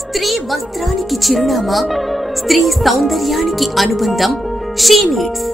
స్త్రీ వస్త్రానికి చిరునామా స్త్రీ సౌందర్యానికి అనుబంధం షీ నీడ్స్.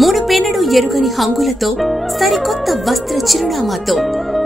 మునుపెన్నడు ఎరుగని హంగులతో సరికొత్త వస్త్ర చిరునామాతో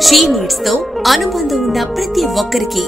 షీ నీడ్స్తో అనుబంధం ఉన్న ప్రతి ఒక్కరికి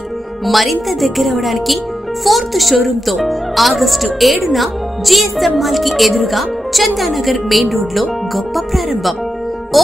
మరింత దగ్గరవడానికి ఫోర్త్ షోరూమ్తో ఆగస్టు ఏడున జిఎస్ఎం మాల్కి ఎదురుగా చందానగర్ మెయిన్ రోడ్లో గొప్ప ప్రారంభం.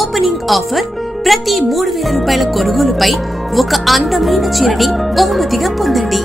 ఓపెనింగ్ ఆఫర్ ప్రతి మూడు వేల రూపాయల కొనుగోలుపై ఒక అందమైన చీరని బహుమతిగా పొందండి.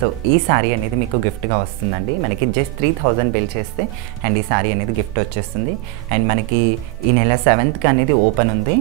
సో ఈ శారీ అనేది మీకు గిఫ్ట్గా వస్తుందండి. మనకి జస్ట్ త్రీ థౌజండ్ బిల్ చేస్తే అండ్ ఈ శారీ అనేది గిఫ్ట్ వచ్చేస్తుంది. అండ్ మనకి ఈ నెల సెవెంత్కి అనేది ఓపెన్ ఉంది.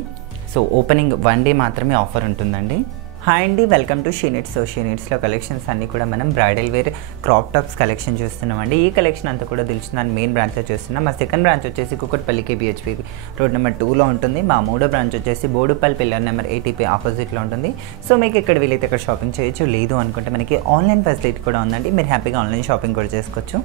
సో ఓపెనింగ్ వన్ డే మాత్రమే ఆఫర్ ఉంటుందండి. హాయ్ అండి వెల్కమ్ టు షీనిట్స్ సో షీనిట్స్లో కలెక్షన్స్ అన్నీ కూడా మనం bridal wear crop tops collection చూస్తున్నామండి. ఈ కలెక్షన్ అంతా కూడా దిల్చున్నాను మెయిన్ బ్రాంచ్లో చూస్తున్నాం. మా సెకండ్ బ్రాంచ్ వచ్చేసి కుక్కట్పల్లికి బిహెచ్పి రోడ్ నెంబర్ టూలో ఉంటుంది. మా మూడో బ్రాంచ్ వచ్చేసి బోడుపల్లి పిల్లర్ నెంబర్ ఎయిటీపీ ఆపోజిట్లో ఉంటుంది. సో మీకు ఇక్కడ వీలైతే ఇక్కడ షాపింగ్ చేయొచ్చు. లేదు అనుకుంటే మనకి ఆన్లైన్ ఫెసిలిటీ కూడా ఉందండి. మీరు హ్యాపీగా ఆన్లైన్ షాపింగ్ కూడా చేసుకోవచ్చు.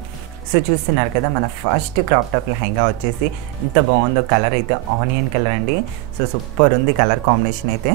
సో చూస్తున్నారు కదా మన ఫస్ట్ క్రాప్ టాప్ లెహంగా వచ్చేసి ఇంత బాగుందో కలర్ అయితే ఆనియన్ కలర్ అండి. సో సూపర్ ఉంది కలర్ కాంబినేషన్ అయితే.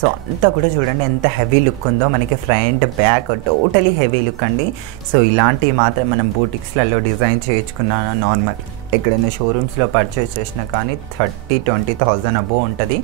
సో అంతా కూడా చూడండి ఎంత హెవీ లుక్ ఉందో. మనకి front back totally heavy look అండి. సో ఇలాంటివి మాత్రం మనం బూటిక్స్లలో డిజైన్ చేయించుకున్నాను నార్మల్ ఎక్కడైనా షోరూమ్స్లో పర్చేస్ చేసినా కానీ థర్టీ ట్వంటీ థౌజండ్ అబో ఉంటుంది.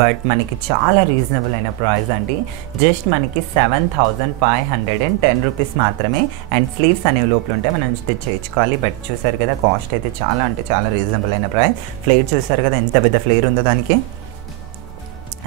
బట్ మనకి చాలా రీజనబుల్ అయిన ప్రైస్ అండి. జస్ట్ మనకి seven thousand five hundred and ten rupees మాత్రమే. అండ్ స్లీవ్స్ అనేవి లోపల ఉంటే మనం స్టిచ్ చేయించుకోవాలి. బట్ చూసారు కదా కాస్ట్ అయితే చాలా అంటే చాలా రీజనబుల్ అయిన ప్రైస్ ఫ్లేర్ చూసారు కదా ఎంత పెద్ద ఫ్లేర్ ఉందో దానికి?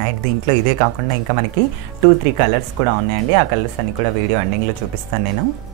అండ్ దీంట్లో ఇదే కాకుండా ఇంకా మనకి టూ త్రీ కలర్స్ కూడా ఉన్నాయండి. ఆ కలర్స్ అన్ని కూడా వీడియో ఎండింగ్లో చూపిస్తాను నేను.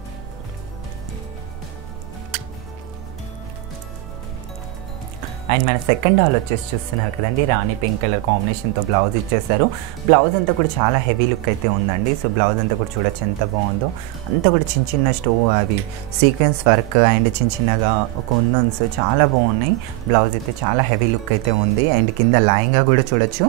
అండ్ మన సెకండ్ హాల్ వచ్చేసి చూస్తున్నారు కదండి రాణి పింక్ కలర్ కాంబినేషన్తో బ్లౌజ్ ఇచ్చేసారు బ్లౌజ్ అంతా కూడా చాలా హెవీ లుక్ అయితే ఉందండి. సో బ్లౌజ్ అంతా కూడా చూడొచ్చు ఎంత బాగుందో. అంతా కూడా చిన్న చిన్న స్టో అవి సీక్వెన్స్ వర్క్ అండ్ చిన్న చిన్నగా ఒక ఉందన్స్ చాలా బాగున్నాయి. బ్లౌజ్ అయితే చాలా హెవీ లుక్ అయితే ఉంది. అండ్ కింద లైంగా కూడా చూడొచ్చు.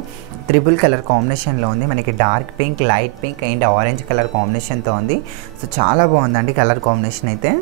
త్రిబుల్ కలర్ కాంబినేషన్లో ఉంది. మనకి dark pink light pink and orange colour కాంబినేషన్తో ఉంది. సో చాలా బాగుందండి కలర్ కాంబినేషన్ అయితే.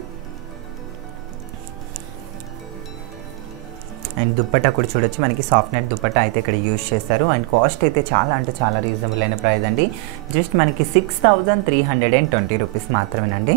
అండ్ దుప్పట్టా కూడా చూడొచ్చు. మనకి సాఫ్ట్ నెట్ దుప్పట్టా అయితే ఇక్కడ యూజ్ చేస్తారు అండ్ కాస్ట్ అయితే చాలా అంటే చాలా రీజనబుల్ అయిన ప్రైస్ అండి. జస్ట్ మనకి six thousand three hundred and twenty rupees మాత్రమేనండి.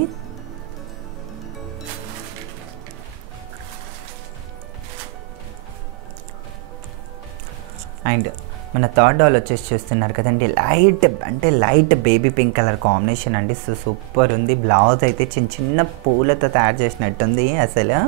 అండ్ మన థర్డ్ డాల్ వచ్చేసి చూస్తున్నారు కదండి. లైట్ అంటే light baby pink colour combination అండి. సో సూపర్ ఉంది. బ్లౌజ్ అయితే చిన్న చిన్న పూలతో తయారు చేసినట్టుంది అసలు.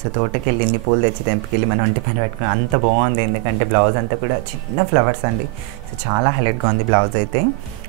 సో తోటకెళ్ళి ఇన్ని పూలు తెచ్చి తెంపుకెళ్ళి మనం ఒంటి పైన పెట్టుకుని అంత బాగుంది. ఎందుకంటే బ్లౌజ్ అంతా కూడా చిన్న ఫ్లవర్స్ అండి. సో చాలా హైలైట్గా ఉంది బ్లౌజ్ అయితే.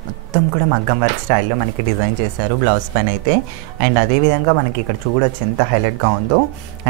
మొత్తం కూడా మగ్గం వర్క్ స్టైల్లో మనకి డిజైన్ చేశారు బ్లౌజ్ పైన అయితే. అండ్ అదేవిధంగా మనకి ఇక్కడ చూడొచ్చు ఎంత హైలైట్గా ఉందో.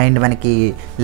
అండ్ మనకి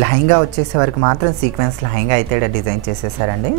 లహంగా వచ్చేసే వరకు మాత్రం సీక్వెన్స్ లహంగా అయితే ఇక్కడ డిజైన్ చేసేసారండి.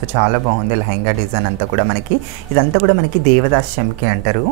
సో చాలా బాగుంది లెహంగా డిజైన్ అంతా కూడా మనకి. ఇదంతా కూడా మనకి దేవదాస్ చెమ్కి అంటారు.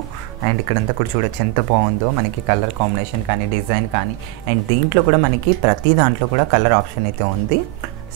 అండ్ ఇక్కడంతా కూడా చూడొచ్చు ఎంత బాగుందో. మనకి కలర్ కాంబినేషన్ కానీ డిజైన్ కానీ. అండ్ దీంట్లో కూడా మనకి ప్రతి దాంట్లో కూడా కలర్ ఆప్షన్ అయితే ఉంది.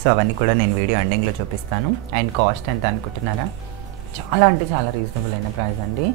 సో అవన్నీ కూడా నేను వీడియో ఎండింగ్లో చూపిస్తాను. అండ్ కాస్ట్ ఎంత అనుకుంటున్నారా? చాలా అంటే చాలా రీజనబుల్ అయిన ప్రైస్ అండి.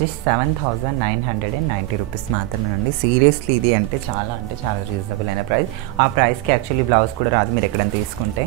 Just seven thousand nine hundred and ninety rupees మాత్రమే అండి. సీరియస్లీ ఇది అంటే చాలా అంటే చాలా రీజనబుల్ అయిన ప్రైస్. ఆ ప్రైస్కి యాక్చువల్లీ బ్లౌజ్ కూడా రాదు. మీరు ఎక్కడైనా తీసుకుంటే.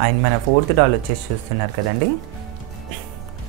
అండ్ మన ఫోర్త్ డాల్ వచ్చేసి చూస్తున్నారు కదండి.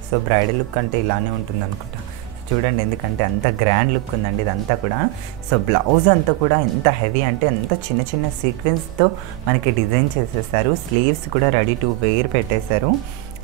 సో బ్రైడల్ లుక్ అంటే ఇలానే ఉంటుంది అనుకుంటా. చూడండి ఎందుకంటే అంత గ్రాండ్ లుక్ ఉందండి ఇదంతా కూడా. సో బ్లౌజ్ అంతా కూడా ఎంత హెవీ అంటే ఎంత చిన్న చిన్న సీక్వెన్స్తో మనకి డిజైన్ చేసేసారు స్లీవ్స్ కూడా రెడీ టు వేర్ పెట్టేశారు.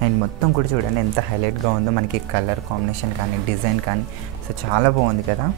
అండ్ మొత్తం కూడా చూడండి ఎంత హైలైట్గా ఉందో మనకి కలర్ కాంబినేషన్ కానీ డిజైన్ కానీ. సో చాలా బాగుంది కదా.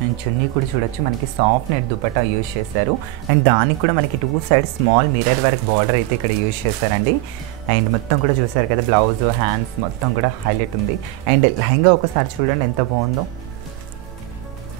అండ్ చున్నీ కూడా చూడొచ్చు. మనకి సాఫ్ట్ నెట్ దుపట్టా యూజ్ చేశారు. అండ్ దానికి కూడా మనకి two side small mirror work border అయితే ఇక్కడ యూజ్ చేశారండి. అండ్ మొత్తం కూడా చూసారు కదా బ్లౌజ్ హ్యాండ్స్ మొత్తం కూడా హైలైట్ ఉంది. అండ్ లెహంగా ఒకసారి చూడండి ఎంత బాగుందో.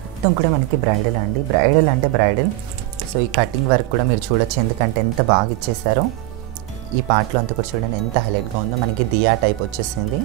మొత్తం కూడా మనకి బ్రైడల్ అండి. బ్రైడల్ అంటే బ్రైడల్ సో ఈ కటింగ్ వర్క్ కూడా మీరు చూడొచ్చు. ఎందుకంటే ఎంత బాగా ఇచ్చేసారో ఈ పార్ట్లో అంతా కూడా చూడండి ఎంత హైలైట్గా ఉందో. మనకి దియా టైప్ వచ్చేసింది.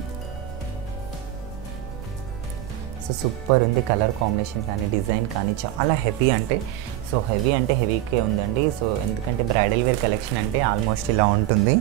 సో సూపర్ ఉంది కలర్ కాంబినేషన్ కానీ డిజైన్ కానీ చాలా హెవీ అంటే సో హెవీ అంటే హెవీకే ఉందండి. సో ఎందుకంటే బ్రైడల్ వేర్ కలెక్షన్ అంటే ఆల్మోస్ట్ ఇలా ఉంటుంది.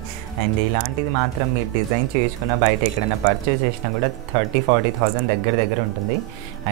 అండ్ ఇలాంటిది మాత్రం మీరు డిజైన్ చేసుకున్న బయట ఎక్కడైనా పర్చేస్ చేసినా కూడా థర్టీ ఫార్టీ థౌజండ్ దగ్గర దగ్గర ఉంటుంది.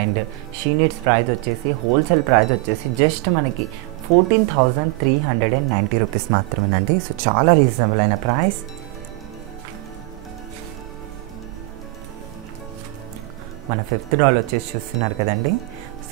అండ్ షీనిట్స్ ప్రైస్ వచ్చేసి హోల్సేల్ ప్రైస్ వచ్చేసి జస్ట్ మనకి fourteen thousand three hundred and ninety rupees మాత్రమేనండి. సో చాలా రీజనబుల్ అయిన ప్రైస్. మన ఫిఫ్త్ డాల్ వచ్చేసి చూస్తున్నారు కదండి.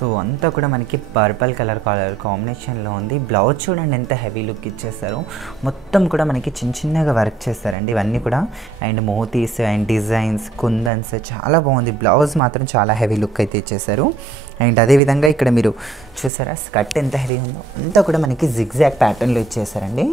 సో అంతా కూడా మనకి పర్పల్ కలర్ కలర్ కాంబినేషన్లో ఉంది. బ్లౌజ్ చూడండి ఎంత హెవీ లుక్ ఇచ్చేస్తారు మొత్తం కూడా మనకి చిన్న చిన్నగా వర్క్ చేస్తారండి ఇవన్నీ కూడా. అండ్ మోతీస్ అండ్ డిజైన్స్ కుందన్స్ చాలా బాగుంది. బ్లౌజ్ మాత్రం చాలా హెవీ లుక్ అయితే ఇచ్చేసారు. అండ్ అదేవిధంగా ఇక్కడ మీరు చూసారా? స్కర్ట్ ఎంత హెవీ ఉందో అంతా కూడా మనకి జిగ్జాగ్ ప్యాటర్న్లో ఇచ్చేసారండి.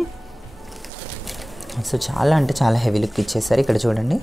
సో చాలా అంటే చాలా హెవీ లుక్ ఇచ్చేసారు ఇక్కడ చూడండి.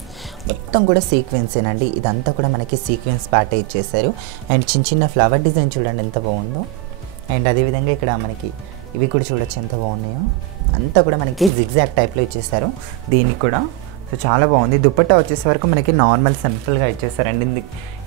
మొత్తం కూడా సీక్వెన్సేనండి ఇదంతా కూడా మనకి సీక్వెన్స్ పార్టే ఇచ్చేసారు అండ్ చిన్న చిన్న ఫ్లవర్ డిజైన్ చూడండి ఎంత బాగుందో. అండ్ అదేవిధంగా ఇక్కడ మనకి ఇవి కూడా చూడొచ్చు ఎంత బాగున్నాయో. అంతా కూడా మనకి జిగ్జాగ్ టైప్లో ఇచ్చేసారు దీనికి కూడా. సో చాలా బాగుంది. దుపట్టా వచ్చేసే వరకు మనకి నార్మల్ సింపుల్గా ఇచ్చేసారండి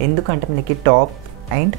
ఎందుకంటే మనకి టాప్ అండ్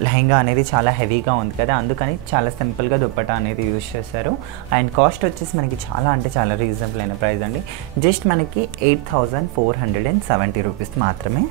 లెహంగా అనేది చాలా హెవీగా ఉంది కదా అందుకని చాలా సింపుల్గా దుప్పటా అనేది యూజ్ చేశారు. అండ్ కాస్ట్ వచ్చేసి మనకి చాలా అంటే చాలా రీజనబుల్ అయిన ప్రైస్ అండి. జస్ట్ మనకి eight thousand four hundred and seventy rupees మాత్రమే.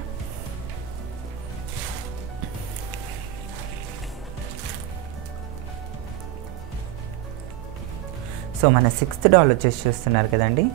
సో మన సిక్స్త్ డాల్ వచ్చేసి చూస్తున్నారు కదండి.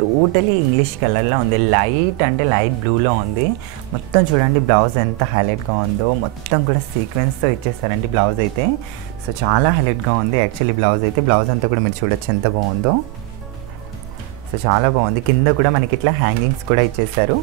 టోటలీ ఇంగ్లీష్ కలర్లో ఉంది. లైట్ అంటే లైట్ బ్లూలో ఉంది. మొత్తం చూడండి బ్లౌజ్ ఎంత హైలైట్గా ఉందో. మొత్తం కూడా సీక్వెన్స్తో ఇచ్చేసారండి బ్లౌజ్ అయితే. సో చాలా హైలైట్గా ఉంది. యాక్చువల్లీ బ్లౌజ్ అయితే బ్లౌజ్ అంతా కూడా మీరు చూడొచ్చు ఎంత బాగుందో. సో చాలా బాగుంది. కింద కూడా మనకి ఇట్లా హ్యాంగింగ్స్ కూడా ఇచ్చేసారు.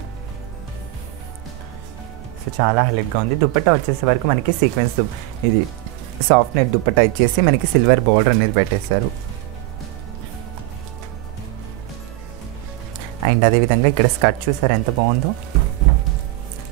సో చాలా హైలైట్గా ఉంది. దుప్పట్టా వచ్చేసే వరకు మనకి సీక్వెన్స్ ఇది సాఫ్ట్ నెట్ దుప్పట్టా ఇచ్చేసి మనకి సిల్వర్ బార్డర్ అనేది పెట్టేశారు. అండ్ అదేవిధంగా ఇక్కడ స్కర్ట్ చూసారు ఎంత బాగుందో?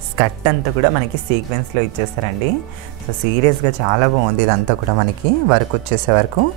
స్కర్ట్ అంతా కూడా మనకి సీక్వెన్స్లో ఇచ్చేస్తారండి సో సీరియస్గా చాలా బాగుంది ఇదంతా కూడా మనకి వర్క్ వచ్చేసే వరకు.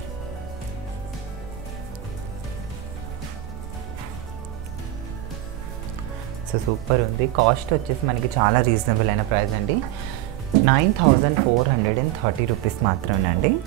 సో సూపర్ ఉంది. కాస్ట్ వచ్చేసి మనకి చాలా రీజనబుల్ అయిన ప్రైస్ అండి. Nine thousand four hundred and thirty rupees మాత్రమేనండి.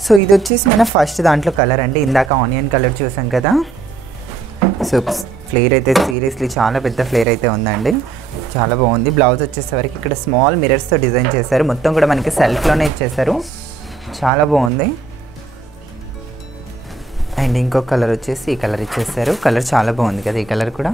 సో ఇది వచ్చేసి మన ఫస్ట్ దాంట్లో కలర్ అండి. ఇందాక ఆనియన్ కలర్ చూసాం కదా. సో ఫ్లేర్ అయితే సీరియస్లీ చాలా పెద్ద ఫ్లేర్ అయితే ఉందండి. చాలా బాగుంది. బ్లౌజ్ వచ్చేసరికి ఇక్కడ స్మాల్ మిరర్స్తో డిజైన్ చేశారు. మొత్తం కూడా మనకి సెల్ఫ్లోనే ఇచ్చేసారు చాలా బాగుంది. అండ్ ఇంకో కలర్ వచ్చేసి ఈ కలర్ ఇచ్చేసారు కలర్ చాలా బాగుంది కదా ఈ కలర్ కూడా.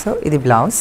సో ఇది బ్లౌజ్.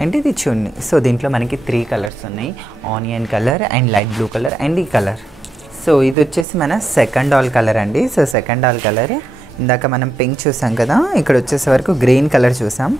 అండ్ ఇది చున్నీ. సో దీంట్లో మనకి త్రీ కలర్స్ ఉన్నాయి. Onion colour and light blue colour and ఈ కలర్. సో ఇది వచ్చేసి మన సెకండ్ ఆల్ కలర్ అండి. సో సెకండ్ ఆల్ కలర్ ఇందాక మనం పింక్ చూసాం కదా ఇక్కడ వచ్చేసే వరకు గ్రీన్ కలర్ చూసాం.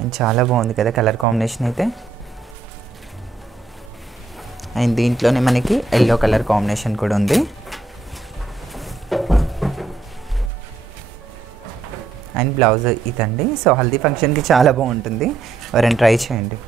అండ్ చాలా బాగుంది కదా కలర్ కాంబినేషన్ అయితే. అండ్ దీంట్లోనే మనకి ఎల్లో కలర్ కాంబినేషన్ కూడా ఉంది. అండ్ బ్లౌజ్ ఇదండి. సో హల్దీ ఫంక్షన్కి చాలా బాగుంటుంది. ఎవరైనా ట్రై చేయండి.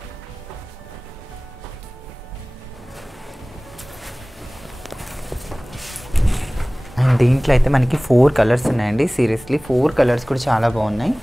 దీంట్లో అయితే మనకి ఫోర్ కలర్స్ ఉన్నాయండి. సీరియస్లీ ఫోర్ కలర్స్ కూడా చాలా బాగున్నాయి.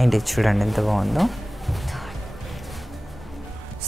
అండ్ ఇది చూడండి ఎంత బాగుందో.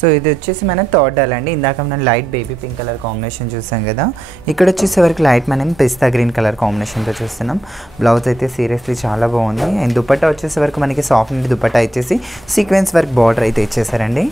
సో ఇది వచ్చేసి మన థర్డ్ డాల్ అండి. ఇందాక మనం light baby pink colour combination చూసాం కదా. ఇక్కడ వచ్చేసరికి లైట్ మనం పిస్తా గ్రీన్ కలర్ కాంబినేషన్తో చూస్తున్నాం. బ్లౌజ్ అయితే సీరియస్లీ చాలా బాగుంది. అండ్ దుపట్టా వచ్చేసి వరకు మనకి సాఫ్ట్ నుండి దుపట్టా ఇచ్చేసి సీక్వెన్స్ వర్క్ బార్డర్ అయితే ఇచ్చేసారండి.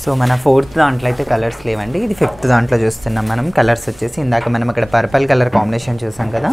సో మన ఫోర్త్ దాంట్లో అయితే కలర్స్ లేవండి. ఇది ఫిఫ్త్ దాంట్లో చూస్తున్నాం మనం. కలర్స్ వచ్చేసి ఇందాక మనం అక్కడ పర్పల్ కలర్ కాంబినేషన్ చూసాం కదా.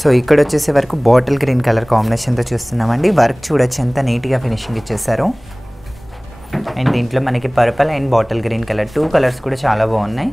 సో ఇక్కడ వచ్చేసే వరకు బాటిల్ గ్రీన్ కలర్ కాంబినేషన్తో చూస్తున్నామండి. వర్క్ చూడొచ్చు ఎంత నీట్గా ఫినిషింగ్ ఇచ్చేసారు. అండ్ దీంట్లో మనకి purple and bottle green colour. Two colours కూడా చాలా బాగున్నాయి.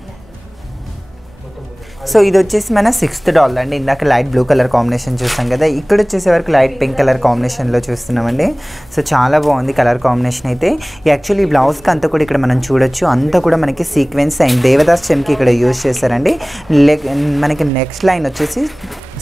సో ఇది వచ్చేసి మన సిక్స్త్ డాల్ అండి. ఇందాక లైట్ బ్లూ కలర్ కాంబినేషన్ చూస్తాం కదా. ఇక్కడ వచ్చేసే వరకు లైట్ పింక్ కలర్ కాంబినేషన్లో చూస్తున్నామండి. సో చాలా బాగుంది కలర్ కాంబినేషన్ అయితే. యాక్చువల్లీ ఈ బ్లౌజ్కి అంతా కూడా ఇక్కడ మనం చూడొచ్చు. అంతా కూడా మనకి సీక్వెన్స్ అండ్ దేవదాస్ చెమ్కి ఇక్కడ యూజ్ చేశారండి. లెగ్ మనకి నెక్స్ట్ లైన్ వచ్చేసి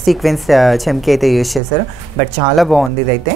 సీక్వెన్స్ చెమ్కి అయితే యూజ్ చేశారు. బట్ చాలా బాగుంది ఇదైతే.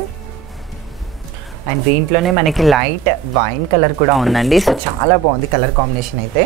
అండ్ దీంట్లోనే మనకి లైట్ వైన్ కలర్ కూడా ఉందండి. సో చాలా బాగుంది కలర్ కాంబినేషన్ అయితే.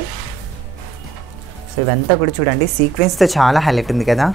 సో ఇవంతా కూడా చూడండి సీక్వెన్స్తో చాలా హైలైట్ ఉంది కదా.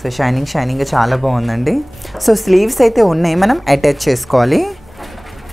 సో షైనింగ్ షైనింగ్గా చాలా బాగుందండి. సో స్లీవ్స్ అయితే ఉన్నాయి మనం అటాచ్ చేసుకోవాలి.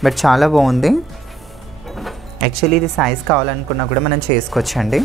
బట్ చాలా బాగుంది. యాక్చువల్లీ ఇది సైజ్ కావాలనుకున్నా కూడా మనం చేసుకోవచ్చండి.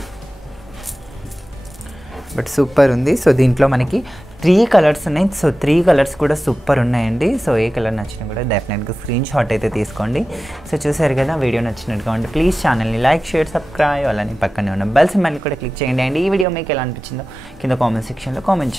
బట్ సూపర్ ఉంది. సో దీంట్లో మనకి త్రీ కలర్స్ ఉన్నాయి. సో త్రీ కలర్స్ కూడా సూపర్ ఉన్నాయండి. సో ఏ కలర్ నచ్చినా కూడా డెఫినెట్గా స్క్రీన్ షాట్ అయితే తీసుకోండి. సో చూసారు కదా వీడియో నచ్చినట్టుగా ఉంటే ప్లీజ్ ఛానల్ని లైక్ షేర్ సబ్స్క్రైబ్ అలానే పక్కనే ఉన్న బెల్ సింబల్ని కూడా క్లిక్ చేయండి. అండ్ ఈ వీడియో మీకు ఎలా అనిపించిందో కింద కామెంట్ సెక్షన్లో కామెంట్